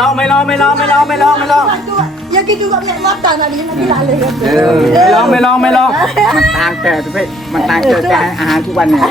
ลองไม่ลองไม่ลองไม่ลองไม่ลองไม่ลอง Ya kita juga punya mata nak dia nak bila leh. ไม่ลองไม่ลองไม่ลองมันต่างแต่ประเภทมันต่างแต่แต่อาหารทุกวันเนี่ย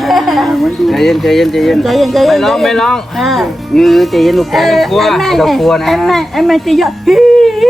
มันดูใจเย็นใจเย็นใจเย็น Jaya jaya. ไม่ลองไม่ลอง Ha. ยือใจเย็นลูกแก Eh, กลัว Aiman, เรากลัวนะ Aiman, Aiman tiap. Hi,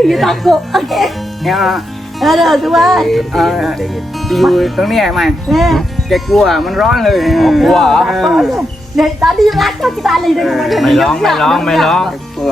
dia takut. Okey. เนี่ย Ada tuan. ใจเย็นอยู่ตรงเนี้ยมัน Eh. แกกลัวมันร้อนเลยกลัวเหรอ Apa dia? Dari tadi belakang kita alih dengan dia. ไม่ลองไม่ลองไม่ลองกลัว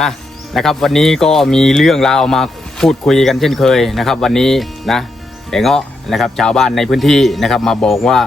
อะนะครับ วันนี้ก็มีเรื่องราวมาพูดคุยกันเช่นเคยนะครับ วันนี้นะแต่เงาะนะครับชาวบ้านในพื้นที่นะครับมาบอกว่า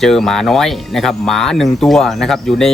เจอหมาน้อยนะครับ หมาหนึ่งตัวนะครับอยู่ใน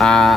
อ่า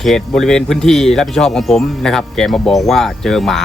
เขตบริเวณพื้นที่รับผิดชอบของผมนะครับ แกมาบอกว่าเจอหมา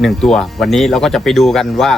หนึ่งตัว วันนี้เราก็จะไปดูกันว่า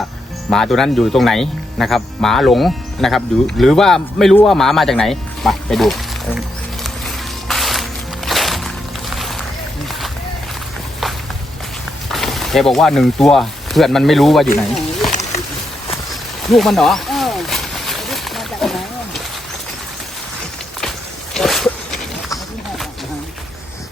หมาตัวนั้นอยู่ตรงไหนนะครับ หมาหลงนะครับอยู่หรือว่าไม่รู้ว่าหมามาจากไหนไปไปดู แกบอกว่าหนึ่งตัวเพื่อนมันไม่รู้ว่าอยู่ไหน ลูกมันเหรอ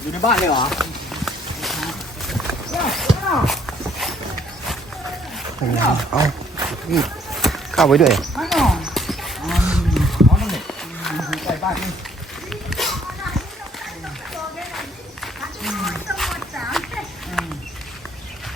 อยู่ในบ้านเลยเหรอ เอาข้าไปด้วย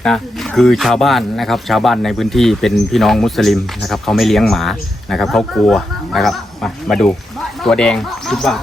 นะคือชาวบ้านนะครับชาวบ้านในพื้นที่เป็นพี่น้องมุสลิมนะครับเขาไม่เลี้ยงหมานะครับเขากลัวนะครับมามาดูตัวแดงคิดว่า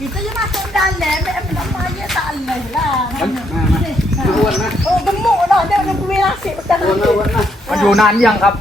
Kita je masuk dalam, mek nak maya tak leh lah. Oh, gemuk dah dia nak beli nasi bekas nanti. มันอยู่นานยังครับ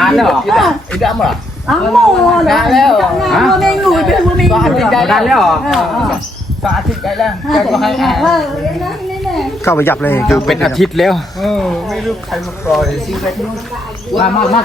นานแล้วเหรออ้ดำเหรอ Lama lah. Ha? Dua minggu, lebih dua minggu. นานแล้วเหรอสาธิตได้แล้วแกก็ให้อาหาร Ha, ini ni ni. เข้าไปยับเลยอยู่เป็นอาทิตย์แล้วเออไม่รู้ใครมาปล่อยสิไปนู่นมามามา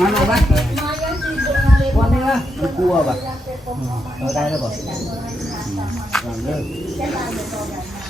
มาหน่อยไหมวันนี้นะมันกลัวป่ะเออได้แล้วป่ะ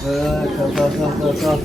เออเธอเธอเอเออ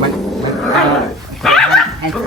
มันมันให้ข้า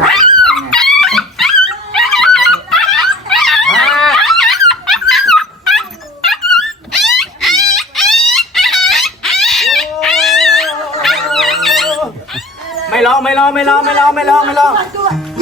ไม่ลองไม่ร้องไม่ร้องไม่ร้องไม่ร้องไม่ร้อง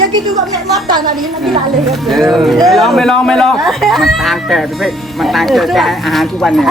Ya kita juga punya mata nak dia nak bila leh. ไม่ลองไม่ลองไม่ลองมันต่างแต่ประเภทมันต่างแต่แต่อาหารทุกวันเนี่ย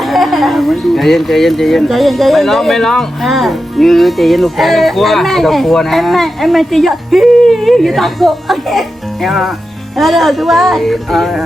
มันดูใจเย็นใจเย็นใจเย็น Jaya jaya. ไม่ลองไม่ลอง Ha. ยือใจเย็นลูกแก Eh, กลัว Aiman, เรากลัวนะ Aiman, Aiman tiap. Hi, dia takut. Okey. เนี่ย Ada tuan. เออ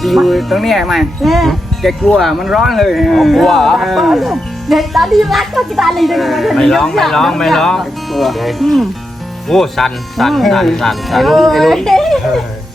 อยู่ตรงเนี้ยมัน Eh. แกกลัวมันร้อนเลยกลัวเหรอ Apa dia? Dari tadi belakang kita alih dengan dia. ไม่ลองไม่ลองไม่ลอง กลัว Hmm. โอ้สันสันสันสันสัน Oh,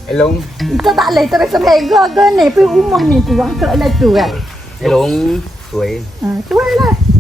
ไอ้ลุง Kita tak boleh terus semega ke ni. Pergi rumah ni tu. Orang tak boleh tu kan. ไอ้หลงสวย Ha, tu lah. Tega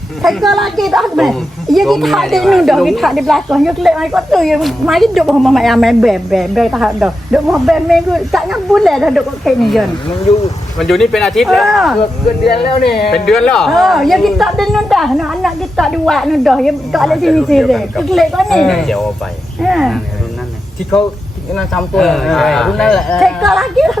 lagi dah ben. Ya kita hak di ni dah, kita hak di belakang. Ya kelak mai kota ya mari duk rumah mak ayam ben ben ben tak hak dah. Duk rumah ben minggu tak nyam bulan dah duk kat ni jan. มันอยู่มันอยู่นี่เป็นอาทิตย์แล้ว Ha. เกินเดือนแล้วเนี่ยเป็นเดือนแล้วเหรอ Ha, ya kita ada ni dah. Nak anak kita dua ni dah. Ya tak ada sini sini. Kelak kan ni. เดี๋ยวเอาไป Ha. รุ่นนั้นเลยที่เขาที่นั่นทำตัวเออใช่ รุ่นนั้นแหละ Tega lagi dah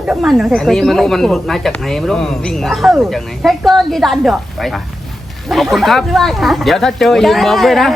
duk mana อัน tega. นี้มันรู้มันมาจากไหนไม่รู้วิ่งมา Tahu. จากไหน Tega kita ada. ไป ขอบคุณครับ Tuan, ha? เดี๋ยวถ้าเจออีกบอกด้วยนะ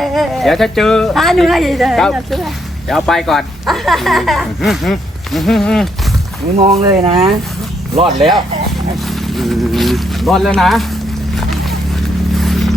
เดี๋ยวถ้าเจอ Anu aja dah. Tahu. Tuan. เดี๋ยวเอาไปก่อนไม่มองเลยนะ รอดแล้วรอดแล้วนะ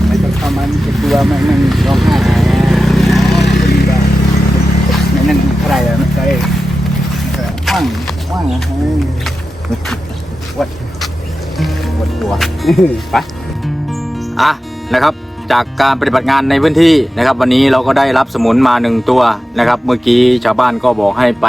ไม่ต้องเข้ามามันจะกลัวมันมันร้องไห้นั่นนั่นอะไรอะมันอะไรว่างว่างอะวัดวัดตัวไป อะนะครับ จากการปฏิบัติงานในพื้นที่นะครับ วันนี้เราก็ได้รับสมุนมาหนึ่งตัวนะครับ เมื่อกี้ชาวบ้านก็บอกให้ไป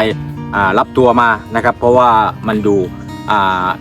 รับตัวมานะครับ เพราะว่ามันอยู่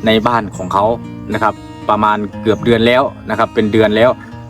ในบ้านของเขานะครับ ประมาณเกือบเดือนแล้วนะครับ เป็นเดือนแล้ว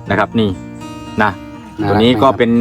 นะครับนี่นะตัวนี้ก็เป็น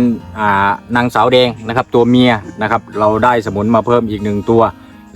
นางสาวแดงนะครับ ตัวเมียนะครับ เราได้สมุนมาเพิ่มอีกหนึ่งตัว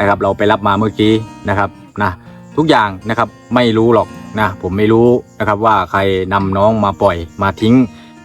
นะครับ เราไปรับมาเมื่อกี้นะครับนะทุกอย่างนะครับไม่รู้หรอก นะผมไม่รู้นะครับว่าใครนำน้องมาปล่อยมาทิ้ง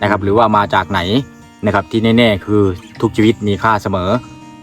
นะครับ หรือว่ามาจากไหนนะครับที่แน่ๆคือทุกชีวิตมีค่าเสมอ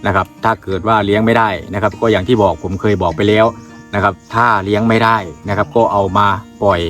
นะครับ ถ้าเกิดว่าเลี้ยงไม่ได้นะครับ ก็อย่างที่บอกผมเคยบอกไปแล้วนะครับ ถ้าเลี้ยงไม่ได้นะครับ ก็เอามาปล่อย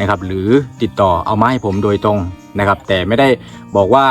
นะครับ หรือติดต่อเอามาให้ผมโดยตรงนะครับ แต่ไม่ได้บอกว่า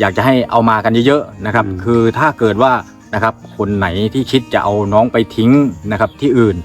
อยากจะให้เอามากันเยอะๆนะครับอืมคือถ้าเกิดว่านะครับคนไหนที่คิดจะเอาน้องไปทิ้งนะครับที่อื่น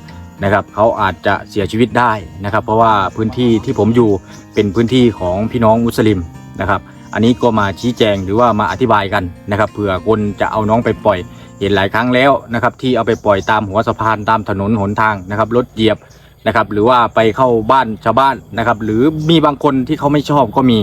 นะครับเขาอาจจะเสียชีวิตได้นะครับ เพราะว่าพื้นที่ที่ผมอยู่เป็นพื้นที่ของพี่น้องมุสลิมนะครับ อันนี้ก็มาชี้แจงหรือว่ามาอธิบายกันนะครับเผื่อคนจะเอาน้องไปปล่อย เห็นหลายครั้งแล้วนะครับ ที่เอาไปปล่อยตามหัวสะพานตามถนนหนทางนะครับรถเหยียบนะครับ หรือว่าไปเข้าบ้านชาวบ้านนะครับ หรือมีบางคนที่เขาไม่ชอบก็มี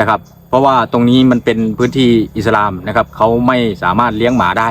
นะครับ เพราะว่าตรงนี้มันเป็นพื้นที่อิสลามนะครับเขาไม่สามารถเลี้ยงหมาได้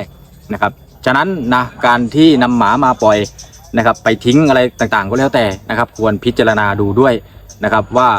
นะครับ ฉะนั้นนะการที่นำหมามาปล่อย นะครับ ไปทิ้งอะไรต่างๆ ก็แล้วแต่นะครับ ควรพิจารณาดูด้วยนะครับว่า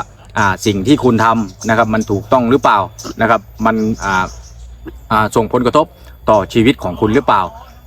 สิ่งที่คุณทำนะครับ มันถูกต้องหรือเปล่านะครับ มันส่งผลกระทบต่อชีวิตของคุณหรือเปล่า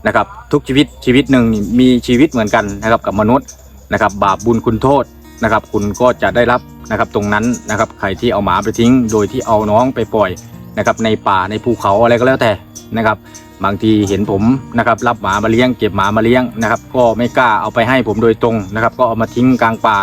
นะครับ ทุกชีวิตชีวิตหนึ่งมีชีวิตเหมือนกันนะครับกับมนุษย์นะครับ บาปบุญคุณโทษนะครับ คุณก็จะได้รับนะครับตรงนั้นนะครับใครที่เอาหมาไปทิ้ง โดยที่เอาน้องไปปล่อยนะครับในป่าในภูเขาอะไรก็แล้วแต่นะครับ บางทีเห็นผมนะครับรับหมามาเลี้ยงเก็บหมามาเลี้ยงนะครับ ก็ไม่กล้าเอาไปให้ผมโดยตรงนะครับ ก็เอามาทิ้งกลางป่า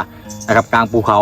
นะครับกลางภูเขา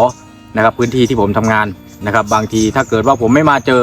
นะครับพื้นที่ที่ผมทำงานนะครับ บางทีถ้าเกิดว่าผมไม่มาเจอ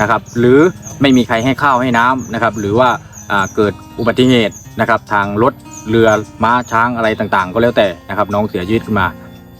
นะครับ หรือไม่มีใครให้ข้าวให้น้ำนะครับ หรือว่าอ่าเกิดอุบัติเหตุนะครับ ทางรถเรือม้าช้างอะไรต่างๆ ก็แล้วแต่นะครับ น้องเสียชีวิตขึ้นมา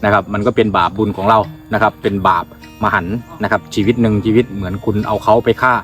นะครับ มันก็เป็นบาปบุญของเรานะครับ เป็นบาปมหันนะครับ ชีวิตหนึ่งชีวิตเหมือนคุณเอาเขาไปฆ่า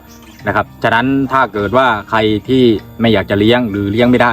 นะครับ ฉะนั้นถ้าเกิดว่าใครที่ไม่อยากจะเลี้ยงหรือเลี้ยงไม่ได้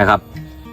นะครับ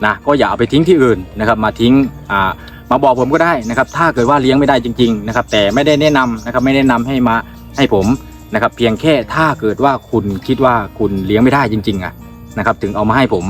นะก็อย่าเอาไปทิ้งที่อื่นนะครับ มาทิ้งอ่ามาบอกผมก็ได้นะครับ ถ้าเกิดว่าเลี้ยงไม่ได้จริง ๆ นะครับ แต่ไม่ได้แนะนำนะครับไม่แนะนำให้มาให้ผมนะครับ เพียงแค่ถ้าเกิดว่าคุณคิดว่าคุณเลี้ยงไม่ได้จริงๆอะนะครับ ถึงเอามาให้ผม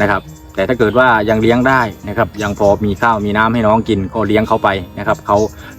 นะครับ แต่ถ้าเกิดว่ายังเลี้ยงได้นะครับ ยังพอมีข้าวมีน้ำให้น้องกินก็เลี้ยงเขาไปนะครับเขา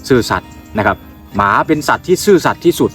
ซื่อสัตย์นะครับ หมาเป็นสัตว์ที่ซื่อสัตย์ที่สุด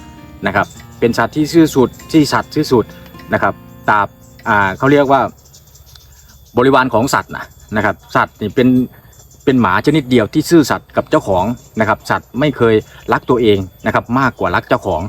นะครับ เป็นสัตว์ที่ซื่อสุดที่สัตว์ที่อสุดนะครับตาบอ่าเขาเรียกว่าบริวารของสัตว์นะนะครับ สัตว์นี่เป็นเป็นหมาชนิดเดียวที่ซื่อสัตย์กับเจ้าของนะครับ สัตว์ไม่เคยรักตัวเองนะครับ มากกว่ารักเจ้าของ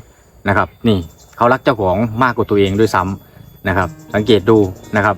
นะครับ นี่เขารักเจ้าของมากกว่าตัวเองด้วยซ้ำนะครับ สังเกตดูนะครับ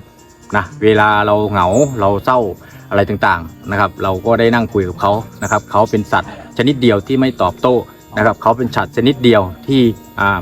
นะเวลาเราเหงาเราเศร้าอะไรต่างๆนะครับ เราก็ได้นั่งคุยกับเขานะครับเขาเป็นสัตว์ชนิดเดียวที่ไม่ตอบโต้ นะครับเขาเป็นฉัดชนิดเดียวที่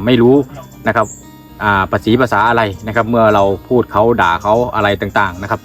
ไม่รู้นะครับภาษีภาษาอะไรนะครับ เมื่อเราพูดเขาด่าเขาอะไรต่างๆนะครับ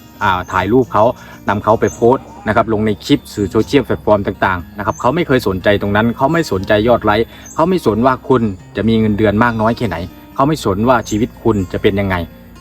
ถ่ายรูปเขานำเขาไปโพสต์นะครับลงในคลิปสื่อโซเชียลแพลตฟอร์มต่างๆนะครับเขาไม่เคยสนใจตรงนั้น เขาไม่สนใจยอดไลค์เขาไม่สนว่าคุณจะมีเงินเดือนมากน้อยแค่ไหน เขาไม่สนว่าชีวิตคุณจะเป็นยังไง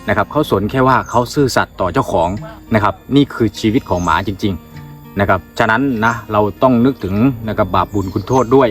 นะครับเขาสนแค่ว่าเขาซื่อสัตย์ต่อเจ้าของนะครับนี่คือชีวิตของหมาจริง ๆนะครับฉะนั้นนะเราต้องนึกถึงนะครับบาปบุญคุณโทษด้วย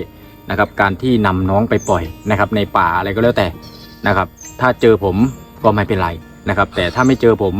นะครับ การที่นำน้องไปปล่อยนะครับ ในป่าอะไรก็แล้วแต่นะครับ ถ้าเจอผมก็ไม่เป็นไรนะครับ แต่ถ้าไม่เจอผม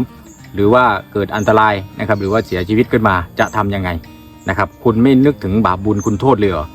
หรือว่าเกิดอันตรายนะครับ หรือว่าเสียชีวิตขึ้นมาจะทำยังไงนะครับ คุณไม่นึกถึงบาปบุญคุณโทษเลยเหรอ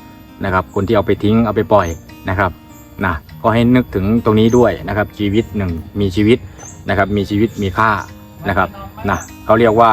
นะครับ คนที่เอาไปทิ้งเอาไปปล่อยนะครับนะก็ให้นึกถึงตรงนี้ด้วยนะครับ ชีวิตหนึ่งมีชีวิตนะครับ มีชีวิตมีค่านะครับนะเขาเรียกว่า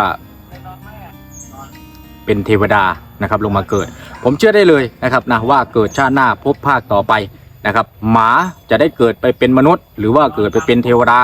เป็นเทวดา นะครับลงมาเกิด ผมเชื่อได้เลยนะครับนะว่าเกิดชาติหน้าพบภาคต่อไปนะครับหมาจะได้เกิดไปเป็นมนุษย์ หรือว่าเกิดไปเป็นเทวดา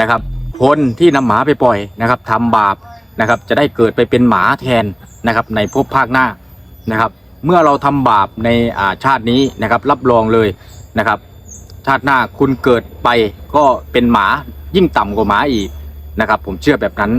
นะครับ คนที่นำหมาไปปล่อยนะครับทำบาปนะครับจะได้เกิดไปเป็นหมาแทนนะครับในภพภาคหน้านะครับ เมื่อเราทำบาปในอาชาตินี้นะครับรับรองเลยนะครับ ชาติหน้าคุณเกิดไปก็เป็นหมายิ่งต่ำกว่าหมาอีกนะครับ ผมเชื่อแบบนั้น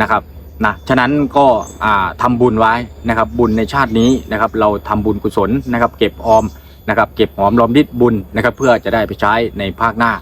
นะครับ นะฉะนั้นก็อ่าทำบุญไว้นะครับบุญในชาตินี้นะครับเราทำบุญกุศลนะครับ เก็บออมนะครับเก็บหอมรอมริบบุญนะครับเพื่อจะได้ไปใช้ในภาคหน้า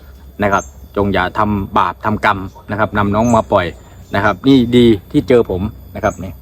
นะครับ จงอย่าทำบาปทำกรรมนะครับนำน้องมาปล่อยนะครับ นี่ดีที่เจอผมนะครับนี่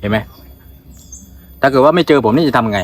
เห็นไหมถ้าเกิดว่าไม่เจอผมนี่จะทำไง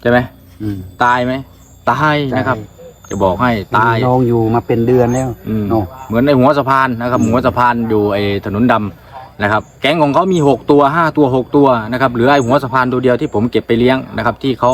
ใช่ไหมอืมตายไหมตายนะครับ จะบอกให้ตายน้องอยู่มาเป็นเดือนแล้วอืมโอ้เหมือนในหัวสะพานนะครับหัวสะพานอยู่ไอ้ถนนดำนะครับ แก๊งของเขามี 6 ตัว 5 ตัว 6 ตัวนะครับเหลือไอ้หัวสะพานตัวเดียวที่ผมเก็บไปเลี้ยงนะครับ ที่เขา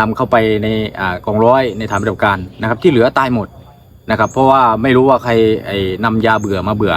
นำเข้าไปในอ่ากองร้อยในฐานปฏิบัติการนะครับ ที่เหลือตายหมดนะครับ เพราะว่าไม่รู้ว่าใครไอ้นำยาเบื่อมาเบื่อ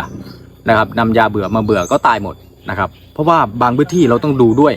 นะครับนำยาเบื่อมาเบื่อก็ตายหมดนะครับ เพราะว่าบางพื้นที่เราต้องดูด้วย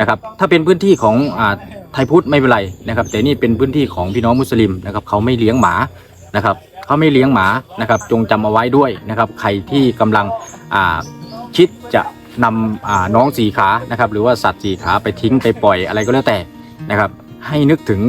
นะครับ ถ้าเป็นพื้นที่ของอ่าไทยพุทธไม่เป็นไรนะครับ แต่นี่เป็นพื้นที่ของพี่น้องมุสลิมนะครับเขาไม่เลี้ยงหมานะครับเขาไม่เลี้ยงหมานะครับ จงจำเอาไว้ด้วยนะครับ ใครที่กำลังอ่าคิดจะนำน้องสีขานะครับ หรือว่าสัตว์สีขาไปทิ้งไปปล่อยอะไรก็แล้วแต่นะครับ ให้นึกถึง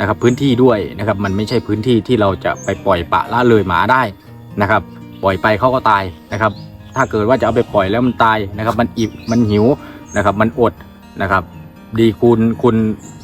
นะครับพื้นที่ด้วยนะครับ มันไม่ใช่พื้นที่ที่เราจะไปปล่อยปะละเลยหมาได้นะครับ ปล่อยไปเขาก็ตายนะครับ ถ้าเกิดว่าจะเอาไปปล่อยแล้วมันตายนะครับ มันอิบมันหิวนะครับ มันอด นะครับ ดีคุณคุณ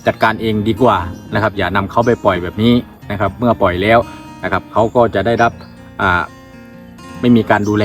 จัดการเองดีกว่านะครับ อย่านำเขาไปปล่อยแบบนี้นะครับ เมื่อปล่อยแล้วนะครับเขาก็จะได้รับไม่มีการดูแล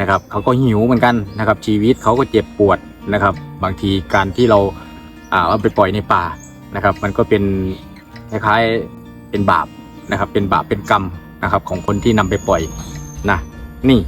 นะครับเขาก็หิวเหมือนกันนะครับ ชีวิตเขาก็เจ็บปวดนะครับ บางทีการที่เราอ่าเอาไปปล่อยในป่านะครับ มันก็เป็นคล้ายๆเป็นบาปนะครับ เป็นบาปเป็นกรรมนะครับของคนที่นำไปปล่อยนะนี่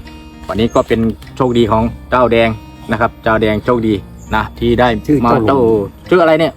วันนี้ก็เป็นโชคดีของเจ้าแดงนะครับ เจ้าแดงโชคดี นะที่ได้ชื่อมาเจ้าหลงเจ้าชื่ออะไรเนี่ย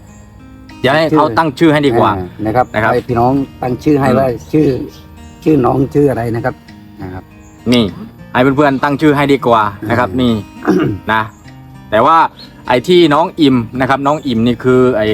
เดี๋ยวให้เขาตั้งชื่อให้ดีกว่า อ่นะครับนะครับ ให้พี่น้องตั้งชื่อให้อืมว่าชื่อ ชื่อน้องชื่ออะไรนะครับนะครับ นี่ให้เพื่อนๆตั้งชื่อให้ดีกว่านะครับนี่ นะ แต่ว่าไอ้ที่น้องอิ่มนะครับน้องอิ่มนี่คือไอ้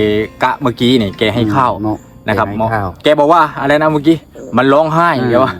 กะเมื่อกี้นี่แกให้ข้าว เนอะนะครับให้ข้าวแกบอกว่าอะไรนะเมื่อกี้มันร้องไห้เดี๋ยวว่า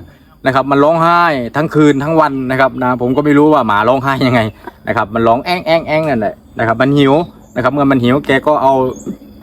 นะครับมันร้องไห้ทั้งคืนทั้งวันนะครับนะผมก็ไม่รู้ว่าหมาร้องไห้ยังไงนะครับมันร้องแอ้งแอ้งแอ้งนั่นแหละ นะครับมันหิวนะครับ เมื่อมันหิวแกก็เอา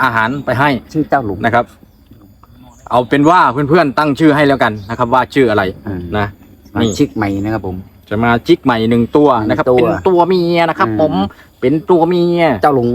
อาหารไปให้ชื่อเจ้าหลุงนะครับ เอาเป็นว่าเพื่อนๆตั้งชื่อให้แล้วกันนะครับ ว่าชื่ออะไรอืมนะมานี่ชิกใหม่นะครับผมจะมาจิกใหม่หนึ่งตัวนะครับหนึ่งตัวเป็นตัวเมียนะครับอืมผมเป็นตัวเมียเจ้าหลุง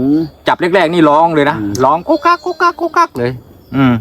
จับแรกๆนี่ร้องเลยนะอืมร้องกุ๊กกักกุ๊กกักกุ๊กกักเลย อืม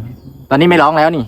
ตอนนี้ไม่ร้องแล้วนี่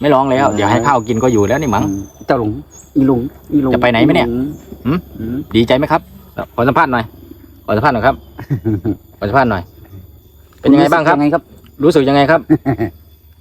ไม่ร้องแล้วอืมเดี๋ยวให้ข้าวกินก็อยู่แล้วนี่มั้งอืมเจ้าหลุงอีหลุงอีหลุงจะไปไหนไหมเนี่ยอีลุงหืมอืมดีใจไหมครับขอสัมภาษณ์หน่อย ขอสัมภาษณ์หน่อยครับ ขอสัมภาษณ์หน่อย เป็นยังไงบ้างครับ ยังไงครับ รู้สึกยังไงครับ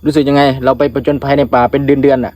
รู้สึกยังไง เราไปประจนภัยในป่าเป็นเดือนๆน่ะ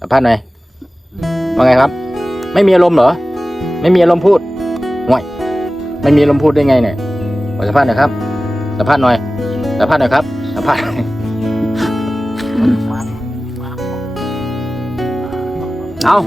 สัมภาษณ์หน่อยว่าไงครับ ไม่มีอารมณ์เหรอ ไม่มีอารมณ์พูดห่วยไม่มีอารมณ์พูดได้ไงเนี่ยขอสัมภาษณ์หน่อยครับสัมภาษณ์หน่อยสัมภาษณ์หน่อยครับสัมภาษณ์เอา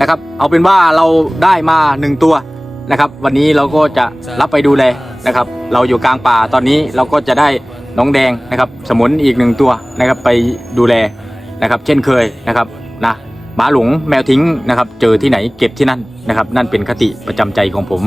นะครับ เอาเป็นว่าเราได้มาหนึ่งตัว นะครับ วันนี้เราก็จะรับไปดูแลนะครับ เราอยู่กลางป่าตอนนี้เราก็จะได้น้องแดงนะครับ สมุนอีกหนึ่งตัวนะครับไปดูแลนะครับ เช่นเคยนะครับนะหมาหลงแมวทิ้งนะครับ เจอที่ไหนเก็บที่นั่นนะครับ นั่นเป็นคติประจำใจของผม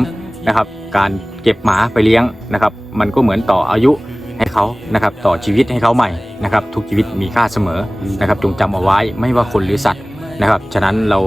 นะครับ การเก็บหมาไปเลี้ยงนะครับ มันก็เหมือนต่ออายุให้เขานะครับ ต่อชีวิตให้เขาใหม่นะครับ ทุกชีวิตมีค่าเสมอนะครับ จงจำเอาไว้ไม่ว่าคนหรือสัตว์นะครับ ฉะนั้นเรา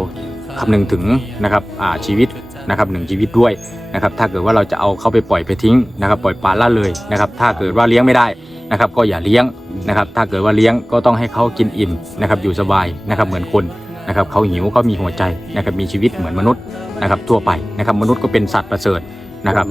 คำนึงถึงนะครับอาชีวิต นะครับหนึ่งชีวิตด้วยนะครับถ้าเกิดว่าเราจะเอาเข้าไปปล่อยไปทิ้งนะครับปล่อยปลาละเลยนะครับถ้าเกิดว่าเลี้ยงไม่ได้นะครับก็อย่าเลี้ยงนะครับถ้าเกิดว่าเลี้ยงก็ต้องให้เขากินอิ่มนะครับอยู่สบายนะครับเหมือนคนนะครับเขาหิวเขามีหัวใจนะครับมีชีวิตเหมือนมนุษย์นะครับทั่วไปนะครับมนุษย์ก็เป็นสัตว์ประเสริฐนะครับ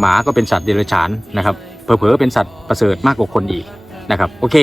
หมาก็เป็นสัตว์เดรัจฉานนะครับเผลอๆเป็นสัตว์ประเสริฐมากกว่าคนอีกนะครับโอเค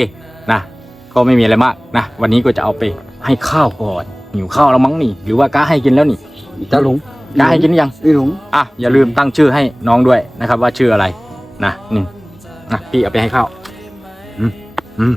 นะก็ไม่มีอะไรมากนะวันนี้ก็จะเอาไปให้ข้าวก่อนหิวข้าวแล้วมั้งนี่ หรือว่าก้าให้กินแล้วนี่เจ้าหลุง ก้าให้กินหรือยัง อีหลุงอะอย่าลืมตั้งชื่อให้น้องด้วยนะครับ ว่าชื่ออะไรนะนี่นะพี่เอาไปให้ข้าวอืมอืม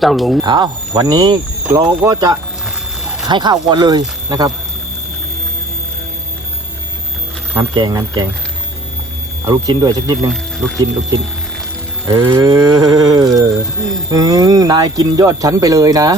เจ้าหลุงเอาวันนี้เราก็จะให้ข้าวก่อนเลยนะครับน้ำแกงน้ำแกงเอาลูกชิ้นด้วยสักนิดนึงลูกชิ้นลูกชิ้น เอออืมนายกินยอดฉันไปเลยนะ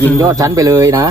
กินยอดฉันไปเลยนะ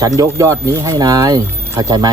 ฉันยกยอดนี้ให้นายเข้าใจไหม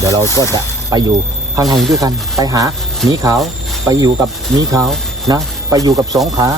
เดี๋ยวเราก็จะไปอยู่ข้างในด้วยกัน ไปหาหมีขาว ไปอยู่กับหมีขาวนะ ไปอยู่กับสองขา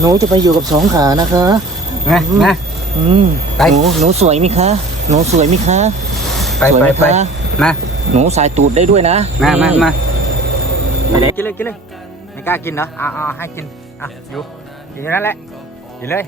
หนูจะไปอยู่กับสองขานะคะนะนะอืมไปหนูหนูสวยไหมคะหนูสวยไหมคะไปสวยไปไหมไปคะมาหนูสายตูดได้ด้วยนะมามามาไปเลยกินเลยกินเลยไม่กล้ากินเหรออ่าให้กินอะอยู่กินอยู่นั่นแหละกินเลย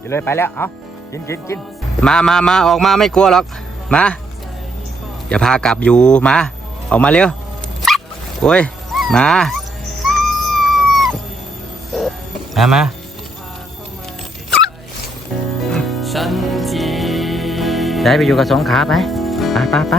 กินเลยไปแล้วเอากินกินกินมามามาออกมาไม่กลัวหรอกมา อย่าพากลับอยู่มาออกมาเร็วโอ้ยมามามาได้ไปอยู่กับสองขาไปไปไปไป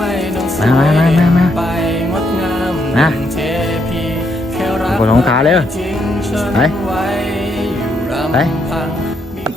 ม่ต้องสมามามามาไปงดงามนะค่รัอยู่กับสองขาเร็วไปไป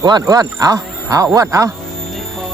อ้วนอ้วนเอาเอาอ้วนเอา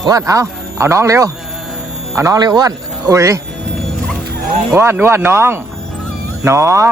อ้วนเอาเอาน้องเร็ว เอาน้องเร็วอ้วนอุ้ยอ้วนอ้วนน้อง น้อง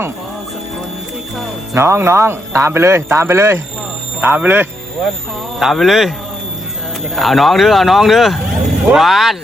น้องน้องตามไปเลย ตามไปเลย ตามไปเลย ตามไปเลย เอาน้องเด้อเอาน้องเด้ออ้วน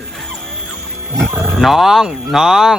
น้องน้อง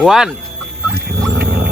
อ้วน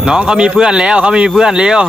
น้องเขามีเพื่อนแล้วเขามีเพื่อนเร็ว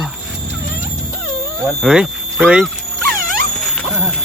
เฮ้ยเฮ้ย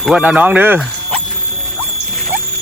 อ้วนเอาน้องเด้อ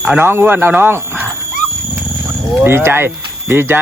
เอาน้องอ้วนเอาน้อง ดีใจ ดีใจ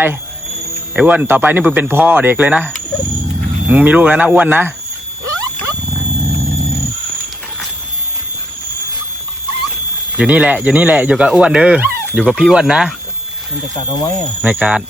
ไอ้อ้วนต่อไปนี่มึงเป็นพ่อเด็กเลยนะมึงมีลูกแล้วนะอ้วนนะอยู่นี่แหละอยู่นี่แหละอยู่กับอ้วนเด้ออยู่กับพี่อ้วนนะมันจะกัดเอาไหมอะไม่กัด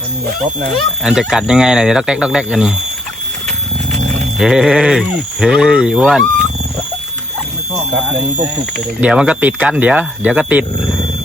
มันมีอย่าป๊บนะอันจะกัดยังไงน่ะเดี๋ยวดอกแดกดอกแดกอยู่นี่เฮ้ยเฮ้ยอ้วนกัดแล้วมันต้องสุกไปเลยเดี๋ยวมันก็ติดกันเดี๋ยว เดี๋ยวก็ติด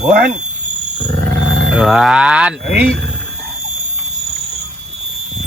วัน อ้วนเฮ้ย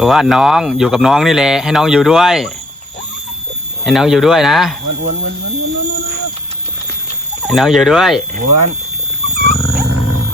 อ้วนน้องอยู่กับน้องนี่แหละให้น้องอยู่ด้วย ให้น้องอยู่ด้วยนะวันวันวันวันวันวันวันให้น้องอยู่ด้วยวัน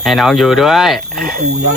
ให้น้องอยู่ด้วยมันกูยัง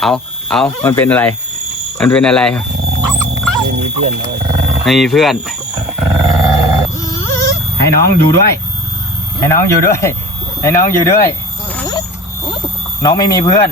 เอาเอามันเป็นอะไร มันเป็นอะไร ไม่มีเพื่อนเลยไม่มีเพื่อน ให้น้องอยู่ด้วย ให้น้องอยู่ด้วย ให้น้องอยู่ด้วย น้องไม่มีเพื่อน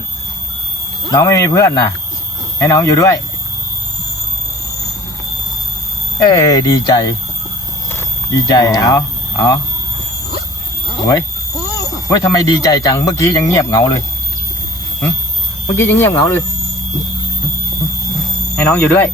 น้องไม่มีเพื่อนนะให้น้องอยู่ด้วย เอ้ยดีใจ ดีใจเอาเอาเฮ้ยเฮ้ยทำไมดีใจจังเมื่อกี้ยังเงียบเหงาเลยเมื่อกี้ยังเงียบเหงาเลย ให้น้องอยู่ด้วย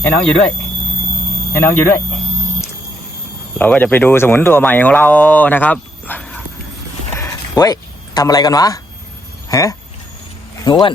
ให้น้องอยู่ด้วย ให้น้องอยู่ด้วย เราก็จะไปดูสมุนตัวใหม่ของเรานะครับ เฮ้ยทำอะไรกันวะฮะหนูอ้วน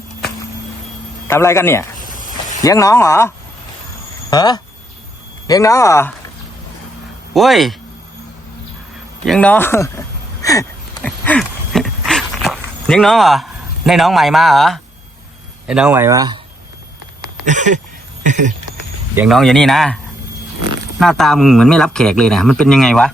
ทำอะไรกันเนี่ยเลี้ยงน้องเหรอฮะเลี้ยงน้องเหรอเว้ยเลี้ยงน้องเลี้ยงน้องเหรอได้น้องใหม่มาเหรอได้น้องใหม่มาเลี้ยงน้องอยู่นี่นะหน้าตามึงเหมือนไม่รับแขกเลยนะมันเป็นยังไงวะ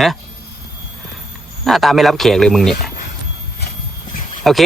ฮะ หน้าตาไม่รับแขกเลยมึงเนี่ย โอเค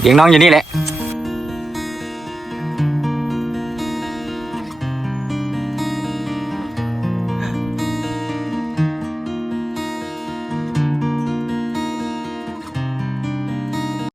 เลี้ยงน้องอยู่นี่แหละ